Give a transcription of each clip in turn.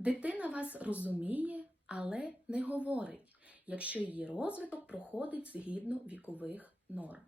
Дитина вас розуміє, але не говорить, якщо її розвиток проходить згідно вікових норм.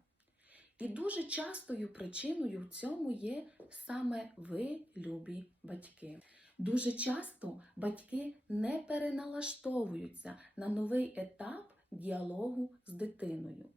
І дуже частою причиною в цьому є саме ви, любі батьки. Дуже часто батьки не переналаштовуються на новий етап діалогу з дитиною.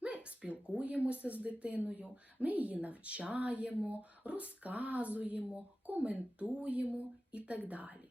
Ми спілкуємося з дитиною, ми її навчаємо, розказуємо, коментуємо і так далі.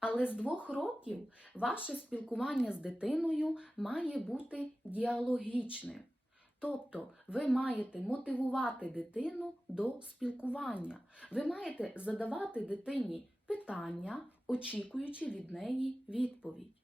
Але з двох років ваше спілкування з дитиною має бути діалогічним. Тобто ви маєте мотивувати дитину до спілкування. Ви маєте задавати дитині питання, очікуючи від неї відповідь.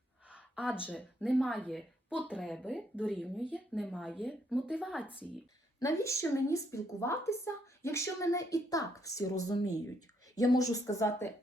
Адже немає потреби, дорівнює, немає мотивації. Навіщо мені спілкуватися, якщо мене і так всі розуміють? Я можу сказати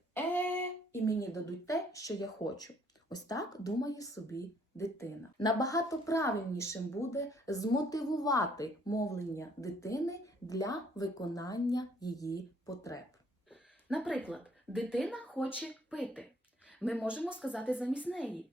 і мені дадуть те, що я хочу. Ось так думає собі дитина. Набагато правильнішим буде змотивувати мовлення дитини для виконання її потреб. Наприклад, дитина хоче пити. Ми можемо сказати замість неї: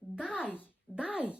Дай, дай!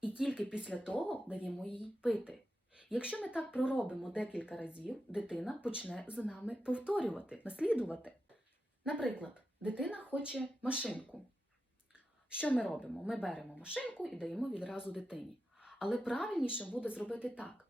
І тільки після того даємо їй пити. Якщо ми так проробимо декілька разів, дитина почне за нами повторювати, наслідувати. Хоче машинку. Що ми робимо? Ми беремо машинку і даємо відразу дитині. Але правильніше буде зробити так: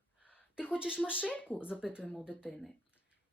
ти хочеш машинку? запитуємо у дитини,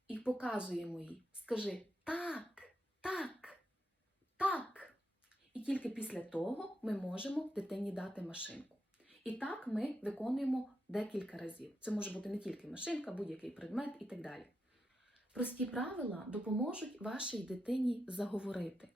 і показуємо їй. Скажи так, так, так. І тільки після того ми можемо дитині дати машинку. І так ми виконуємо декілька разів. Це може бути не тільки машинка, будь-який предмет і так далі. Прості правила допоможуть вашій дитині заговорити.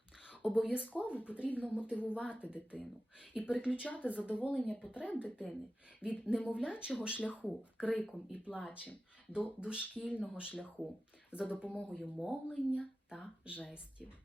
Обов'язково потрібно мотивувати дитину і переключати задоволення потреб дитини від немовлячого шляху криком і плачем до дошкільного шляху за допомогою мовлення та жестів.